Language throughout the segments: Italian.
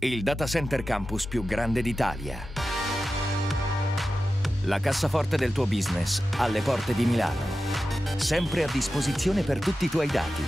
il data center campus più grande d'Italia. La cassaforte del tuo business alle porte di Milano. Sempre a disposizione per tutti i tuoi dati.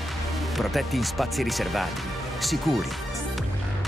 Protetti in spazi riservati, sicuri,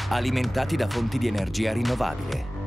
alimentati da fonti di energia rinnovabile.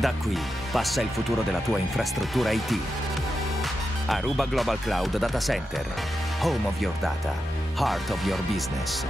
Da qui passa il futuro della tua infrastruttura IT. Aruba Global Cloud Data Center. Home of your data. Heart of your business.